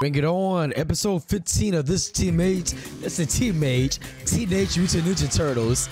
Bring it on. Episode 15 of this Teammates. It's a Teammate. Teenage Mutant Ninja Turtles.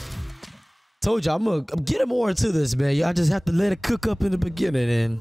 Told you I'm gonna I'm getting more into this, man. Y'all just have to let it cook up in the beginning and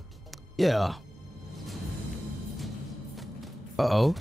yeah. Uh-oh.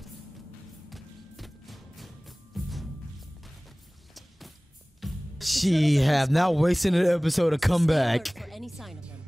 She have now wasted an episode to come back. For any sign of them.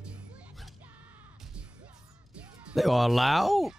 They are loud.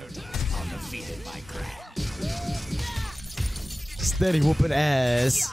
Ones called the Turtles are defeated by Krang. Steady whooping ass.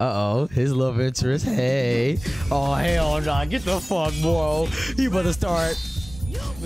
Uh oh, his love interest. Hey. Oh hell nah. Get the fuck, bro. You better start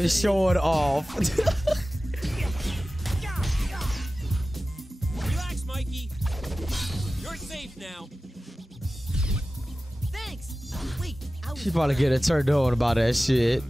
showing off. Relax, Mikey. You're safe now. Thanks. Wait, I was she probably getting turned on about that shit.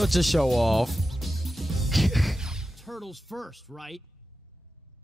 Such a show off. Turtles first, right?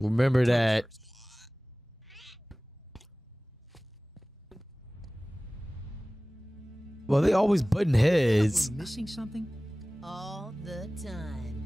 Remember that. Well, they always button heads. We're missing something? all the time.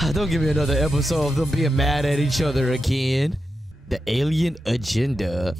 Don't give me another episode of them being mad at each other again. The alien agenda.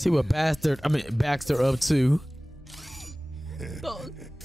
See what bastard, I mean Baxter up to.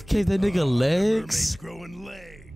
Okay, that nigga oh, legs. growing legs.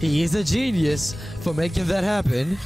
He is a genius for making that happen.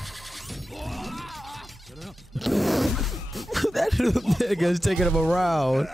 that nigga's taking him around.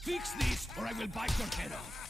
Fix this, or I will bite your head off.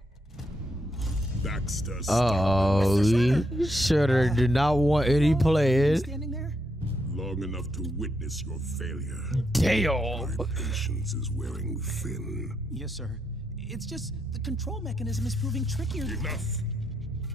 Baxter, Oh, Shredder did not want any players. Standing there? long enough to witness your failure. Damn. My patience is wearing thin. Yes, sir. It's just the control mechanism is proving trickier. Enough.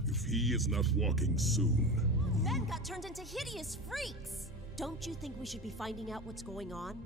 If he is not walking soon, Men got turned into hideous freaks. Don't you think we should be finding out what's going on?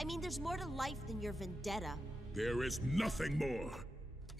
I mean, there's more to life than your vendetta. there is nothing more.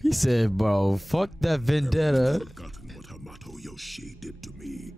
He said, bro, fuck that vendetta. Forgotten what Hamato Yoshi did to me.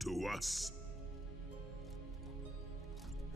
To us.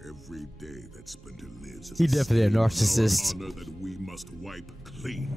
Every day that Splinter lives is He definitely a stain on our narcissist. honor that we must wipe clean.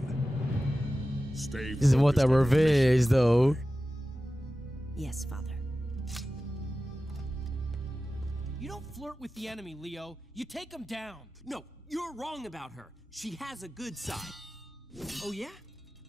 Stay He doesn't want that focused on revenge, though. Yes, Father. You don't flirt with the enemy, Leo. You take him down. No, you're wrong about her. She has a good side. Oh, yeah?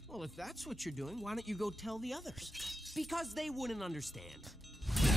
Well, if that's what you're doing, why don't you go tell the others? Because they wouldn't understand.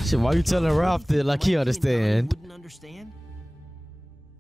Shit, why are you telling Ralph that like he Mikey and Donnie understand? Wouldn't understand?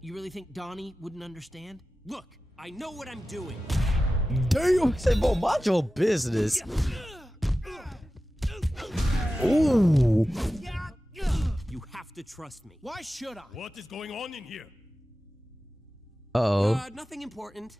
You really think Donnie wouldn't understand? Look, I know what I'm doing. Damn, he said, bro, mind your business. Ooh. You have to trust me. Why should I? What is going on in here? Uh-oh. Uh, nothing important.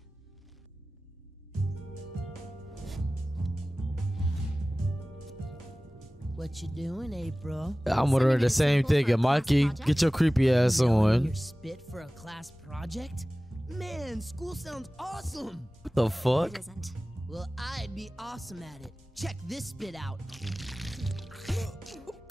What you doing, April? I'm wondering the same thing. And Mikey, get your creepy ass on. Your spit for a class project? Man, school sounds awesome. What the fuck? isn't. Well, I'd be awesome at it. Check this spit out.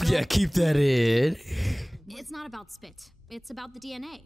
Yeah, keep that in. It's not about spit. It's about the DNA.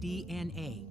DNA.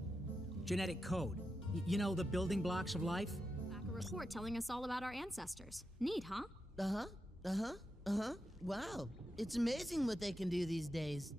Genetic code. You know, the building blocks of life? Back a report telling us all about our ancestors. Neat, huh? Uh huh. Uh huh. Uh huh. Wow. It's amazing what they can do these days.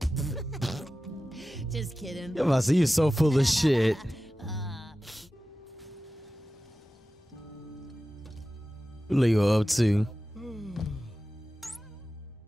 Just kidding. Yeah, I see you so full of shit. Leo up to.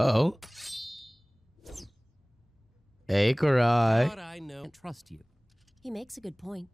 Uh oh. Hey, Karai. I know. And trust you. He makes a good point.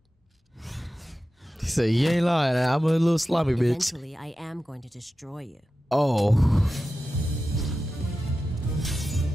He said, You ain't lying. I'm a little sloppy bitch. Eventually, I am going to destroy you. Oh.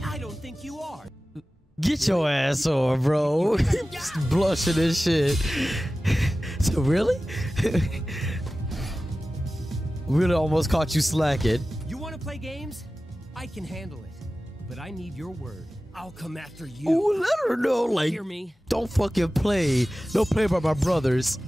I don't think you are. Get your ass on, bro. Just blushing and shit. so, really? really almost caught you slacking. You want to play games? I can handle it. But I need your word. I'll come after you. Ooh, let her know, like, Hear me? don't fucking play. Don't play by my brothers.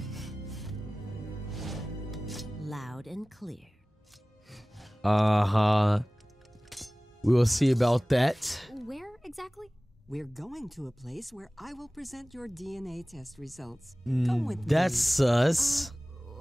And clear. Uh huh. We will see about that. Where exactly? We're going to a place where I will present your DNA test results. Come with That's me. us.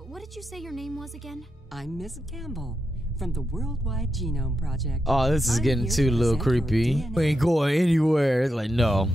What did you say your name was again? I'm Miss Campbell from the Worldwide Genome Project. Oh, this is I'm getting too to little creepy. We ain't going anywhere. It's like, no.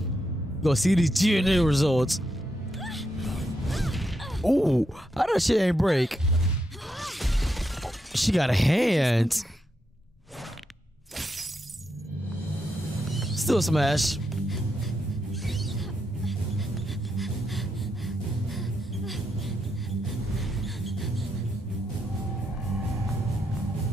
Go see these DNA results. Ooh, how that shit ain't break? She got a hand. Still smash.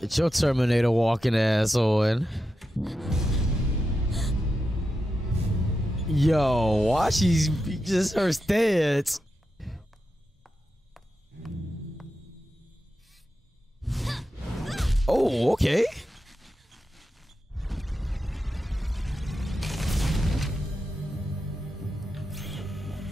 Get your Terminator walking ass on. Yo, why she's just her stance? Oh, okay.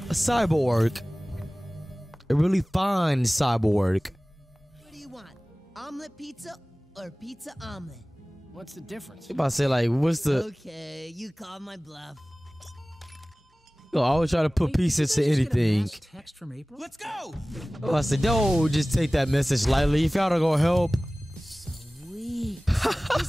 A cyborg. A really fine cyborg. What do you want? Omelet pizza or pizza omelet? What's the difference? I'm about to say like, what's the? Okay, you call my bluff. I always try to put Hey, did pieces to guys just get a anything. Text from April. Let's go! Oh, I said, don't just take that message lightly. If y'all don't gonna help, Sweet.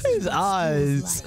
His eyes.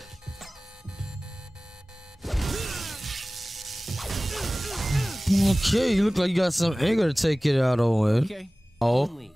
Okay, you look like you got some anger to take it out on. Okay. Oh. Only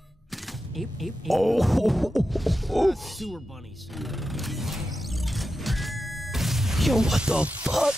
Ape, ape, ape. Oh. sewer bunnies. Yo, what the fuck?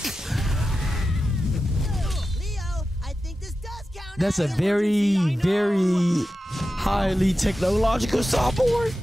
Leo, I think this does count. That's a very, very highly technological cyborg.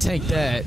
Take that.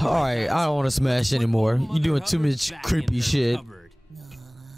Alright, I don't want to smash anymore. You're doing too much creepy shit.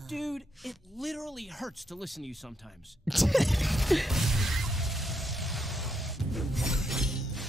Dude, it literally hurts to listen to you sometimes.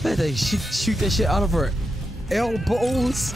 Bet they shoot, shoot that shit out of her elbows.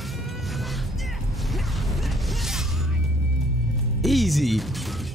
Easy.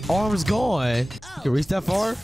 Arms gone. You can reach that far?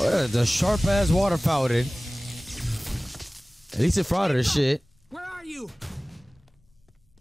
Oh, yeah, the sharp ass water fountain. At least it fried her shit. Where are you?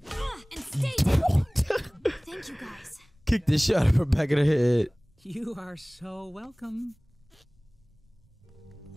Ah, and stay. Thank you guys. Kick the shit out of her back of the head. You are so welcome.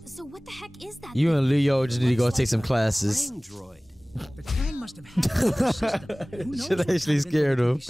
So what the heck is that? You and Leo just need to go take some classes. Android. The Krang must have hacked the system. Who knows Shit actually kind of scared him.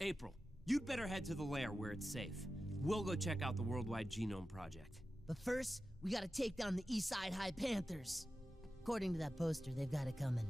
April, you'd better head to the lair where it's safe. We'll go check out the Worldwide Genome Project. But first, we gotta take down the East Side High Panthers. According to that poster, they've got it coming.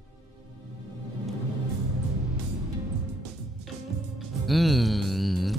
Mmm.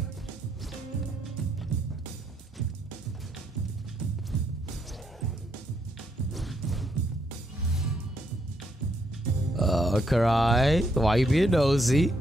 Uh, Karai, why you being nosy?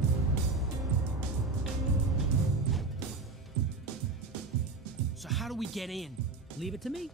So how do we get in? Leave it to me.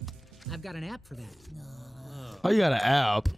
I've got an app for that. Oh, you got an app.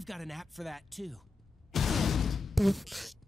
I've got an app for that too.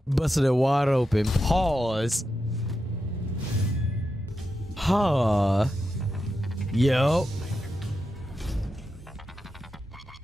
Busted it wide open. Pause. Huh. Yo.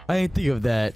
I ain't think of that.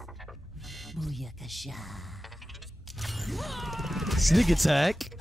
Sneak attack.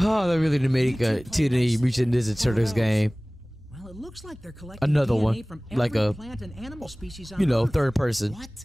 Oh, that really need uh, to make a Teenage Mutant Ninja Turtles game. Well, it looks like they're collecting Another DNA one, from like a, plant and animal species on You know, Earth. third person. What?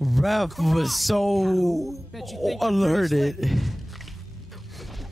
Raph was so Bet you think you're alerted.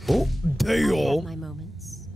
Oh, I have damn. my moments.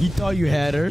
You thought you had her.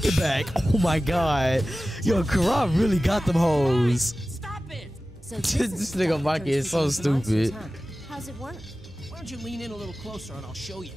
Get back. Oh my god. Yo, Karai really got them hoes. Stop it! So This is nigga stuff Mikey is so people into monsters, stupid. How's it work? Don't you lean in a little closer and I'll show you?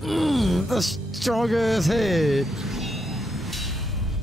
Mm, the strongest ass head.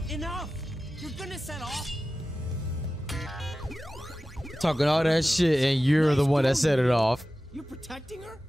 Enough! You're gonna set off. Talking all that shit and you're the one that set it off. You're protecting her?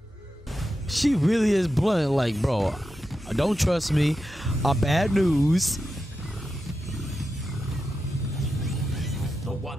she really is blunt. Like, bro, don't trust me. I'm bad news.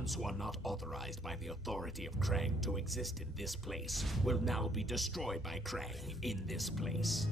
Ones who are not authorized by the authority of Krang to exist in this place will now be destroyed by Krang in this place.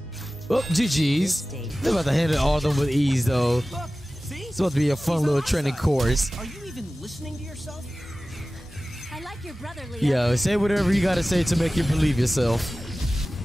Oh, GG's. They're about to handle all of them with ease, though. Look, see? It's supposed to be a fun little training course. Are you even listening to yourself? I like your brother, Leo. Yo, say whatever you gotta say to make you believe yourself.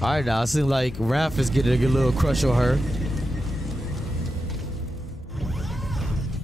All right, now it seems like Raph is getting a good little crush on her.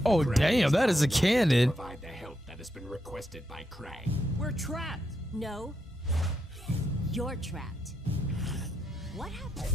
Oh damn, that is a cannon. Has been requested by Krang. We're trapped. No. You're trapped. What happened?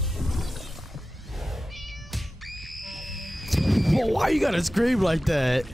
Well, why you gotta scream like that?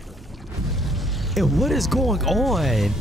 And what is going on?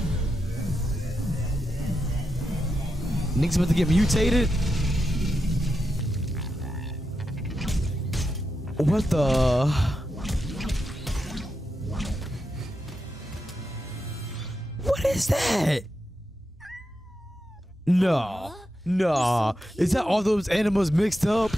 Nick's about to get mutated? What the? What is that? No. No. Is that all those animals mixed up?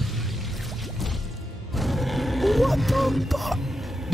What the fuck?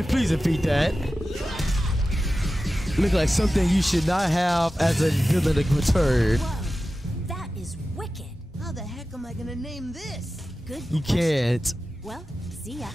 Please defeat that. Look like something you should not have as a villain to return. That is wicked. How the heck am I gonna name this? Good. You can't. Well, see ya.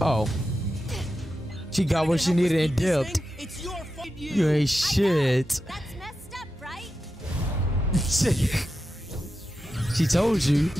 Oh. She got what she needed and dipped. It's your fault. You ain't shit. That's messed up, right? she told you.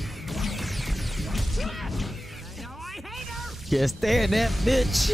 Can't stand that bitch.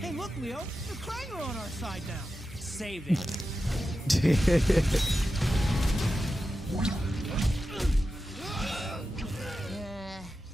Hey, look, Leo. The Krang are on our side now. Save it.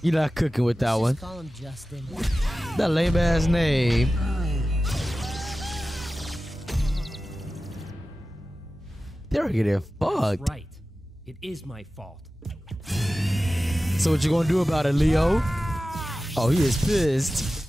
You're not cooking with that one. call him Justin. That lame ass name. They're getting fucked. Right. It is my fault. So what you gonna do about it, Leo? Oh, he is pissed.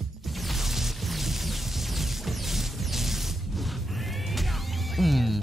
Hmm.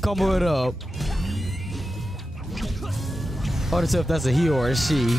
Combo it up. Hard to tell if that's a he or a she.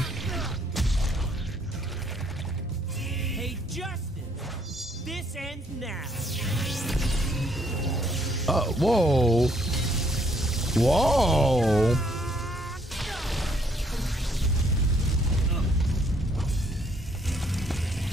Oh, whoa. Whoa.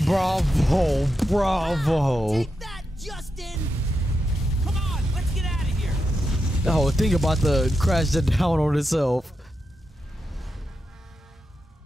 Bravo, bravo. Take that, Justin. Come on, let's get out of here. Oh, the whole thing about the crash that down on itself.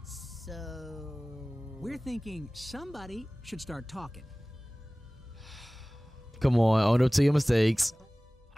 So. We're thinking somebody should start talking. Come on, own up to your mistakes.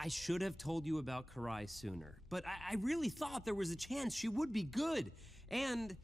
I should have told you about Karai sooner, but I, I really thought there was a chance she would be good. And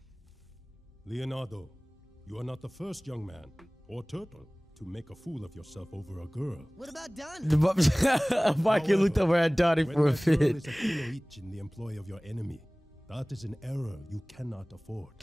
Leonardo, you are not the first young man or turtle to make a fool of yourself over a girl. What about Don? Mikey looked over at Donnie When for a that girl bit. is a kunoichi in the employ of your enemy, that is an error you cannot afford.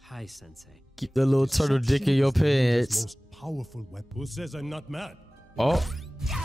hi, Sensei. Keep the little turtle dick in your She is the world's pants. Most powerful weapon. Who says I'm not mad? Oh.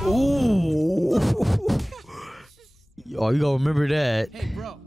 Ooh. oh, you gonna remember that. Hey, bro.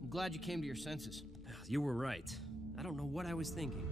I'm glad you came to your senses. You were right. I don't know what I was thinking.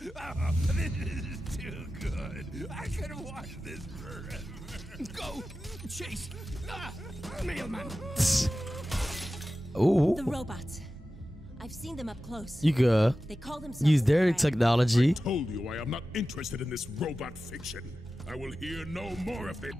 this is too good. I could have watched this forever. Go, Chase. Ah, mailman. Ooh. The robots. I've seen them up close. You could They call themselves use their Krang. technology. Told you I am not interested in this robot fiction. I will hear no more of it.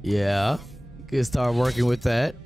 Yeah. You could start working with that.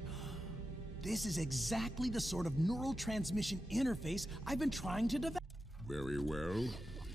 This is exactly the sort of neural transmission interface I've been trying to develop. Very well.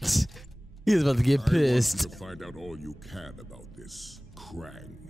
He's about to get I want you pissed. to find out all you can about this Krang.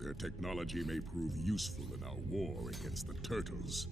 Their technology may prove useful in our war against the turtles.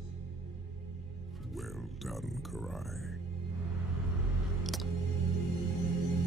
Well done, Karai.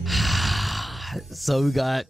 So we got.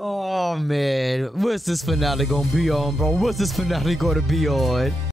Oh man, what's this finale gonna be on, bro? What's this finale gonna be on?